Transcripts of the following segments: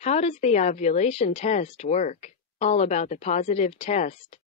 How does the ovulation test work? All about the positive test.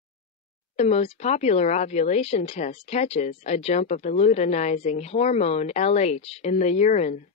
The most popular ovulation test catches a jump of the luteinizing hormone LH in the urine.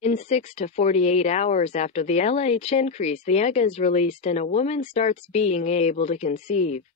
In 6 to 48 hours after the LH increase the egg is released and a woman starts being able to conceive.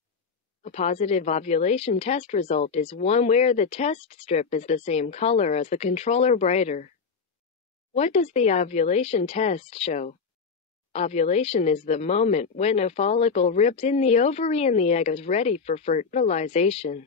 A positive ovulation test result is one where the test strip is the same color as the controller brighter. What does the ovulation test show? Ovulation is the moment when a follicle rips in the ovary and the egg is ready for fertilization.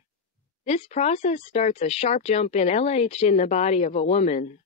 This process starts a sharp jump in LH in the body of a woman.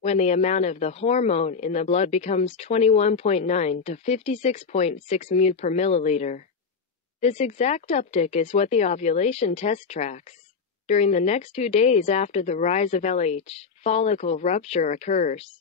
When the amount of the hormone in the blood becomes 21.9 to 56.6 mu per milliliter. This exact uptick is what the ovulation test tracks. During the next two days after the rise of LH, follicle rupture occurs.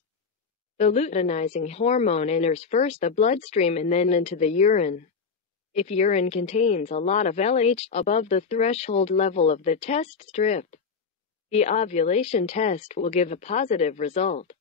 The luteinizing hormone enters first the bloodstream and then into the urine. If urine contains a lot of LH above the threshold level of the test strip, the ovulation test will give a positive result.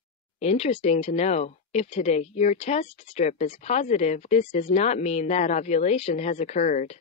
Interesting to know, if today your test strip is positive, this does not mean that ovulation has occurred.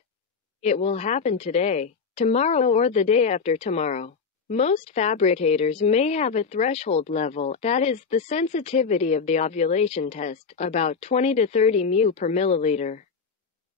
It will happen today, tomorrow or the day after tomorrow. Most fabricators may have a threshold level, that is, the sensitivity of the ovulation test, about 20 to 30 mu per milliliter.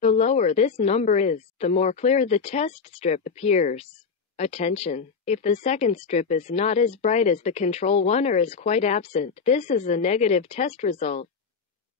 The lower this number is, the more clear the test strip appears. Attention! If the second strip is not as bright as the control one or is quite absent, this is a negative test result.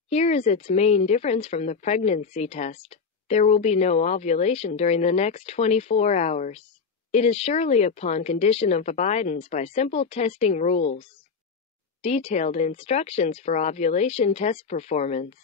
Here is its main difference from the pregnancy test. There will be no ovulation during the next 24 hours. It is surely upon condition of abidance by simple testing rules. Detailed instructions for ovulation test performance.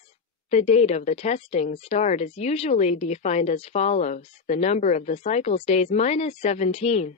The date of the testing start is usually defined as follows. The number of the cycles days minus 17.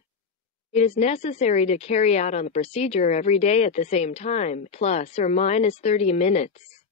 It is necessary to carry out on the procedure every day at the same time, plus or minus 30 minutes.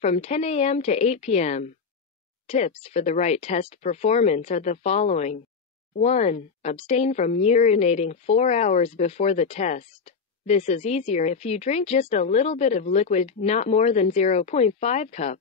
From 10 a.m. to 8 p.m. Tips for the right test performance are the following. 1. Abstain from urinating 4 hours before the test. This is easier if you drink just a little bit of liquid, not more than 0.5 cup.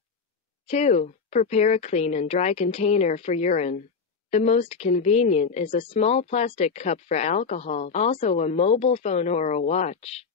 2. Prepare a clean and dry container for urine. The most convenient is a small plastic cup for alcohol, also a mobile phone or a watch.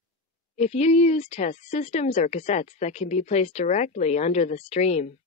If you use test systems or cassettes that can be placed directly under the stream,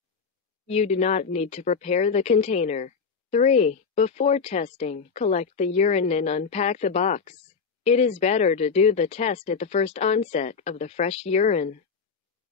you do not need to prepare the container. 3. Before testing, collect the urine and unpack the box. It is better to do the test at the first onset of the fresh urine.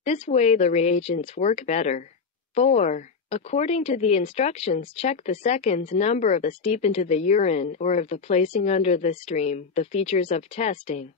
This way the reagents work better. 4. According to the instructions check the seconds number of the steep into the urine or of the placing under the stream, the features of testing,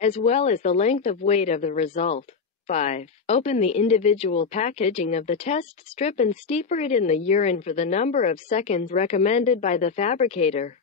as well as the length of weight of the result. 5. Open the individual packaging of the test strip and steeper it in the urine for the number of seconds recommended by the fabricator.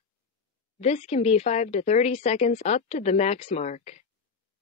This can be 5 to 30 seconds up to the max mark.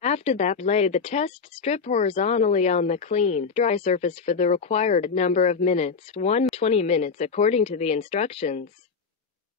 After that lay the test strip horizontally on the clean, dry surface for the required number of minutes, 1 20 minutes according to the instructions.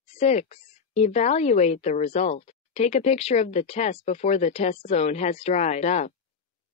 6. Evaluate the result. Take a picture of the test before the test zone has dried up.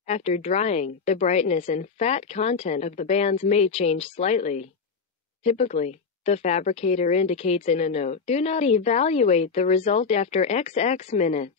After drying, the brightness and fat content of the bands may change slightly. Typically, the fabricator indicates in a note, do not evaluate the result after XX minutes.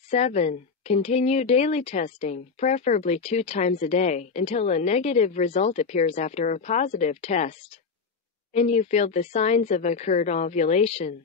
7. Continue daily testing, preferably two times a day, until a negative result appears after a positive test. And you feel the signs of occurred ovulation.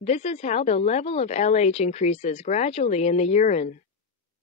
This is how the level of LH increases gradually in the urine.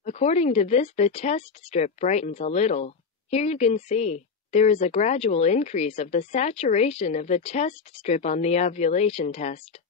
According to this the test strip brightens a little. Here you can see, there is a gradual increase of the saturation of the test strip on the ovulation test.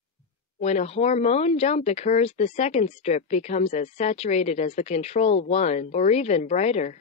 When a hormone jump occurs the second strip becomes as saturated as the control one, or even brighter.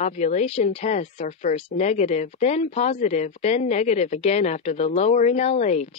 Ovulation tests are first negative, then positive, then negative again after the lowering LH.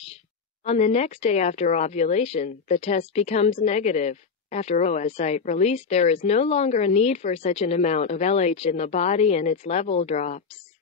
On the next day after ovulation, the test becomes negative. After oocyte release there is no longer a need for such an amount of LH in the body and its level drops.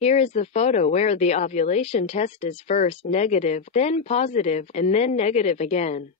Here is the photo where the ovulation test is first negative, then positive, and then negative again.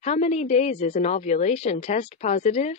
How many days is an ovulation test positive?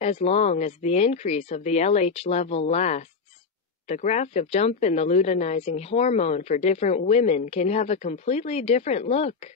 as long as the increase of the LH level lasts. The graph of jump in the luteinizing hormone for different women can have a completely different look.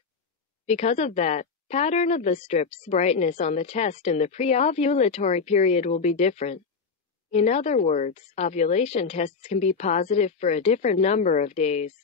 Because of that, pattern of the strip's brightness on the test in the pre-ovulatory period will be different. In other words, ovulation tests can be positive for a different number of days.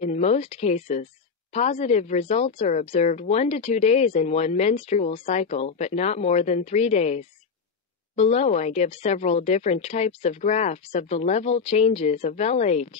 In most cases, positive results are observed one to two days in one menstrual cycle, but not more than three days. Below I give several different types of graphs of the level changes of LH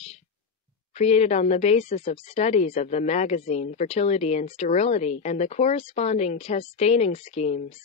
created on the basis of studies of the magazine Fertility and Sterility and the corresponding test staining schemes.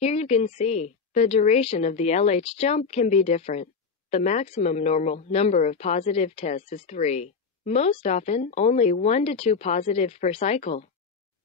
Here you can see, the duration of the LH jump can be different. The maximum normal number of positive tests is 3. Most often, only 1 to 2 positive per cycle.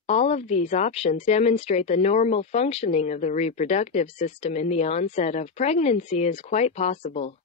All of these options demonstrate the normal functioning of the reproductive system in the onset of pregnancy is quite possible.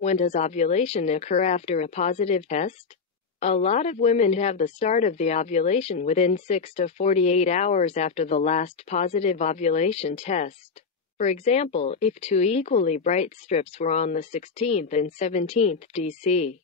When does ovulation occur after a positive test? A lot of women have the start of the ovulation within 6 to 48 hours after the last positive ovulation test. For example, if two equally bright strips were on the 16th and 17th DC,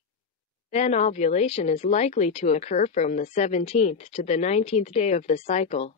then ovulation is likely to occur from the 17th to the 19th day of the cycle.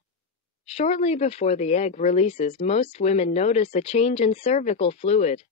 Shortly before the egg releases most women notice a change in cervical fluid.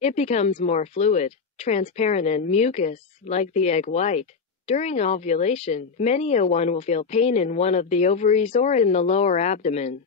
It becomes more fluid, transparent and mucus, like the egg white. During ovulation, many a one will feel pain in one of the ovaries or in the lower abdomen.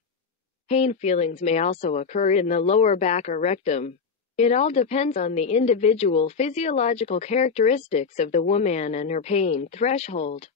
Pain feelings may also occur in the lower back or rectum. It all depends on the individual physiological characteristics of the woman and her pain threshold.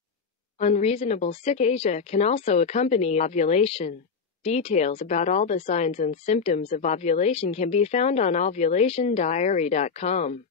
Unreasonable sychasia can also accompany ovulation. Details about all the signs and symptoms of ovulation can be found on ovulationdiary.com.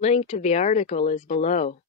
Link to the article is below.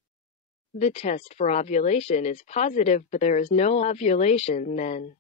The test for ovulation is positive but there is no ovulation then.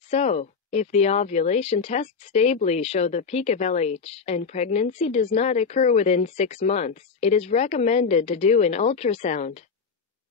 So, if the ovulation tests stably show the peak of LH and pregnancy does not occur within six months, it is recommended to do an ultrasound.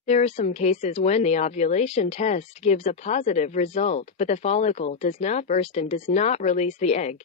There are some cases when the ovulation test gives a positive result, but the follicle does not burst and does not release the egg.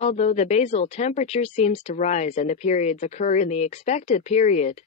Although the basal temperature seems to rise and the periods occur in the expected period.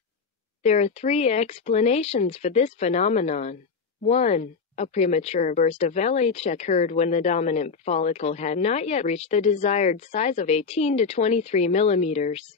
There are three explanations for this phenomenon. 1. A premature burst of LH occurred when the dominant follicle had not yet reached the desired size of 18 to 23 millimeters.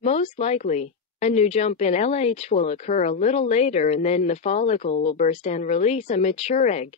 Most likely, a new jump in LH will occur a little later and then the follicle will burst and release a mature egg.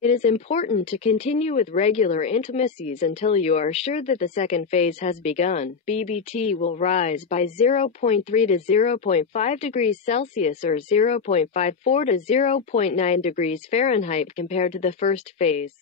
It is important to continue with regular intimacies until you are sure that the second phase has begun. BBT will rise by 0.3 to 0.5 degrees Celsius or 0.54 to 0.9 degrees Fahrenheit compared to the first phase.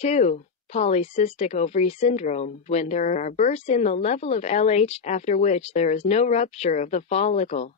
2 polycystic ovary syndrome, when there are bursts in the level of LH, after which there is no rupture of the follicle.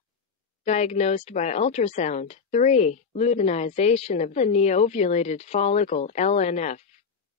Diagnosed by ultrasound. 3. Luteinization of the neovulated follicle, LNF.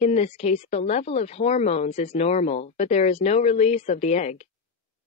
In this case, the level of hormones is normal, but there is no release of the egg.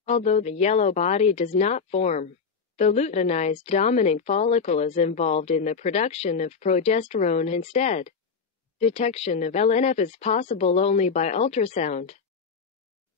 Although the yellow body does not form, the luteinized dominant follicle is involved in the production of progesterone instead. Detection of LNF is possible only by ultrasound.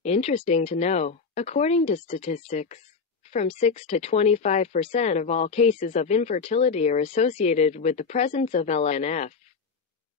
Interesting to know, according to statistics, from 6 to 25% of all cases of infertility are associated with the presence of LNF.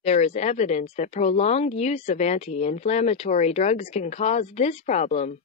There is evidence that prolonged use of anti-inflammatory drugs can cause this problem.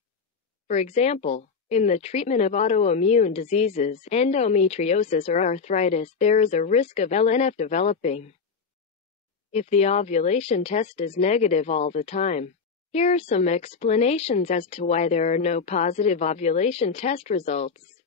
For example, in the treatment of autoimmune diseases, endometriosis or arthritis, there is a risk of LNF developing if the ovulation test is negative all the time. Here are some explanations as to why there are no positive ovulation test results.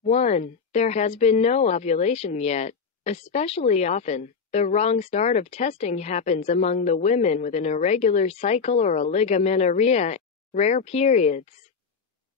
1. There has been no ovulation yet. Especially often, the wrong start of testing happens among the women with an irregular cycle or oligomenorrhea, rare periods.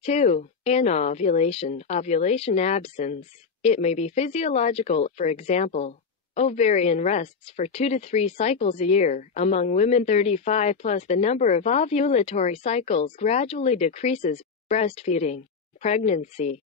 2. Anovulation, ovulation absence. It may be physiological, for example, Ovarian rests for 2 to 3 cycles a year. Among women 35 plus the number of ovulatory cycles gradually decreases. Breastfeeding, pregnancy,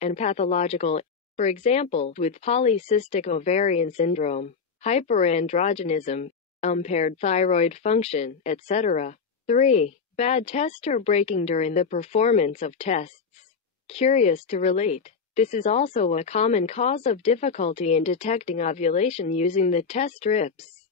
and pathological, for example, with polycystic ovarian syndrome, hyperandrogenism, impaired thyroid function, etc. 3. bad test or breaking during the performance of tests. Curious to relate, this is also a common cause of difficulty in detecting ovulation using the test strips.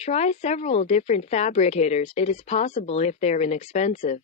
Try several different fabricators, it is possible if they're inexpensive.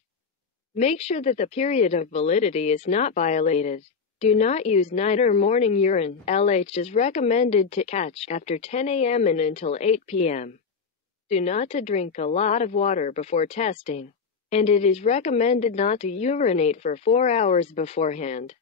Make sure that the period of validity is not violated. Do not use night or morning urine. LH is recommended to catch after 10 a.m. and until 8 p.m. Do not to drink a lot of water before testing. And it is recommended not to urinate for 4 hours beforehand.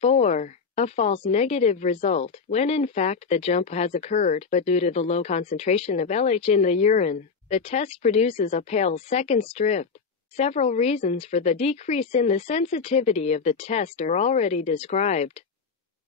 4. A false negative result, when in fact the jump has occurred, but due to the low concentration of LH in the urine, the test produces a pale second strip. Several reasons for the decrease in the sensitivity of the test are already described.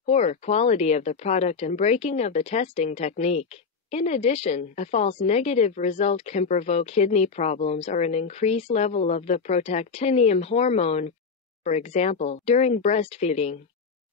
Poor quality of the product and breaking of the testing technique. In addition, a false negative result can provoke kidney problems or an increased level of the prolactinium hormone. For example, during breastfeeding.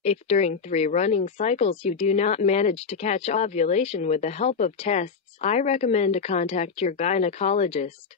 If during three running cycles you do not manage to catch ovulation with the help of tests, I recommend to contact your gynecologist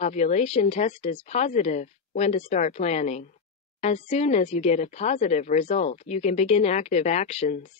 ovulation test is positive, when to start planning. As soon as you get a positive result, you can begin active actions.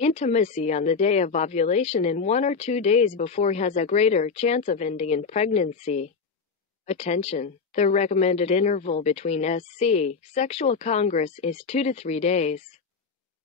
Intimacy on the day of ovulation and one or two days before has a greater chance of ending in pregnancy. Attention! The recommended interval between SC sexual congress is 2 to 3 days.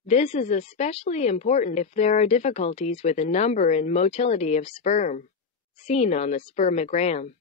This is especially important if there are difficulties with the number and motility of sperm, seen on the spermogram.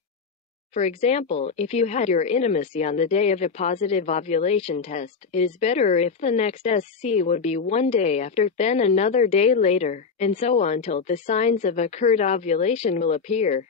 For example, if you had your intimacy on the day of a positive ovulation test, it is better if the next SC would be one day after, then another day later, and so on till the signs of occurred ovulation will appear.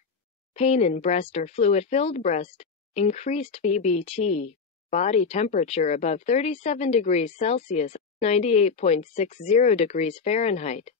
Pain in breast or fluid-filled breast, increased BBT, body temperature above 37 degrees Celsius, 98.60 degrees Fahrenheit.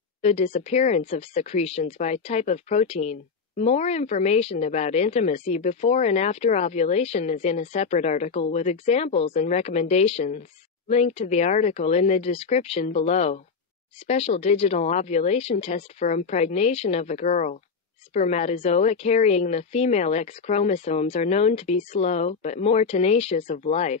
The disappearance of secretions by type of protein. More information about intimacy before and after ovulation is in a separate article with examples and recommendations. Link to the article in the description below. Special digital ovulation test for impregnation of a girl. Spermatozoa carrying the female X chromosomes are known to be slow, but more tenacious of life.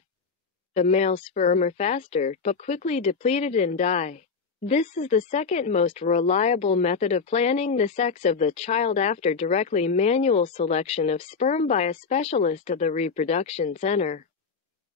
The male sperm are faster, but quickly depleted and die. This is the second most reliable method of planning the sex of the child after directly manual selection of sperm by a specialist of the reproduction center.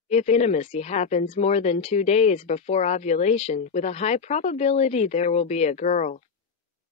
If intimacy happens more than two days before ovulation, with a high probability there will be a girl.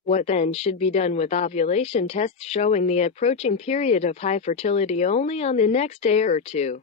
What then should be done with ovulation tests showing the approaching period of high fertility only on the next day or two?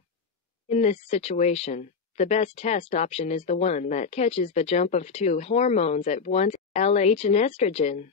In this situation, the best test option is the one that catches the jump of two hormones at once, LH and estrogen.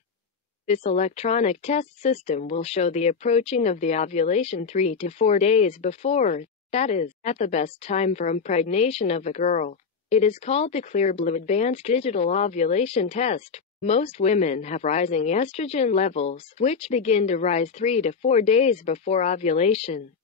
This electronic test system will show the approaching of the ovulation 3 to 4 days before, that is, at the best time for impregnation of a girl. It is called the Clearblue Advanced Digital Ovulation Test. Most women have rising estrogen levels, which begin to rise 3 to 4 days before ovulation.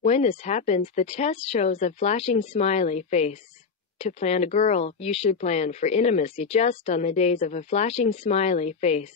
When this happens, the test shows a flashing smiley face. To plan a girl, you should plan for intimacy just on the days of a flashing smiley face.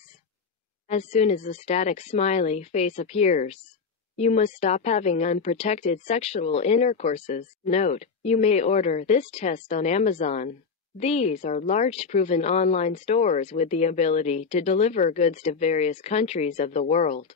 As soon as a static smiley face appears, you must stop having unprotected sexual intercourses. Note, you may order this test on Amazon. These are large proven online stores with the ability to deliver goods to various countries of the world.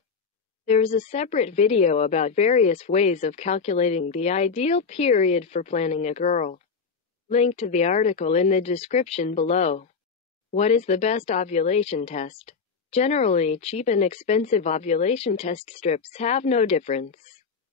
There is a separate video about various ways of calculating the ideal period for planning a girl. Link to the article in the description below. What is the best ovulation test? Generally, cheap and expensive ovulation test strips have no difference.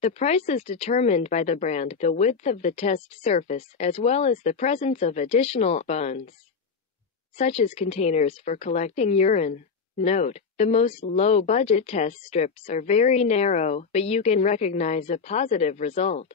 The price is determined by the brand, the width of the test surface, as well as the presence of additional buns, such as containers for collecting urine. Note, the most low-budget test strips are very narrow, but you can recognize a positive result.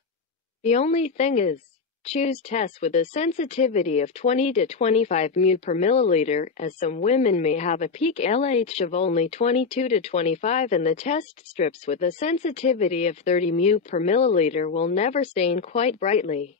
The only thing is, choose tests with a sensitivity of 20 to 25 mu per milliliter, as some women may have a peak LH of only 22 to 25 and the test strips with a sensitivity of 30 mu per milliliter will never stain quite brightly.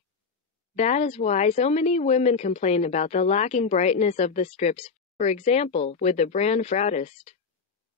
That is why so many women complain about the lacking brightness of the strips for example, with the brand Frautest.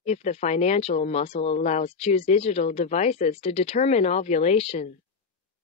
If the financial muscle allows choose digital devices to determine ovulation,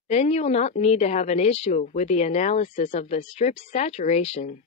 then you'll not need to have an issue with the analysis of the strip's saturation.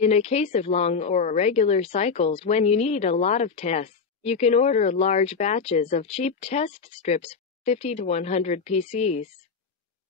In a case of long or irregular cycles when you need a lot of tests, you can order large batches of cheap test strips, 50 to 100 PCs.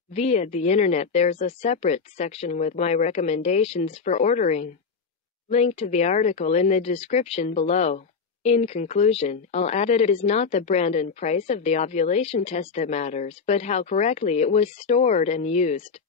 Via the internet there's a separate section with my recommendations for ordering. Link to the article in the description below. In conclusion, I'll add that it is not the brand and price of the ovulation test that matters, but how correctly it was stored and used.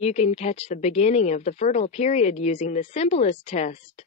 You can catch the beginning of the fertile period using the simplest test.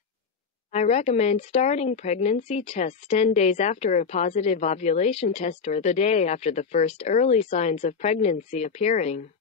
I recommend starting pregnancy tests 10 days after a positive ovulation test or the day after the first early signs of pregnancy appearing.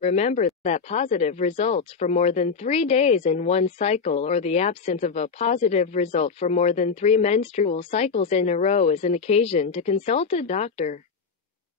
Remember that positive results for more than three days in one cycle or the absence of a positive result for more than three menstrual cycles in a row is an occasion to consult a doctor.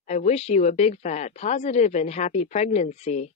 I wish you a big fat positive and happy pregnancy.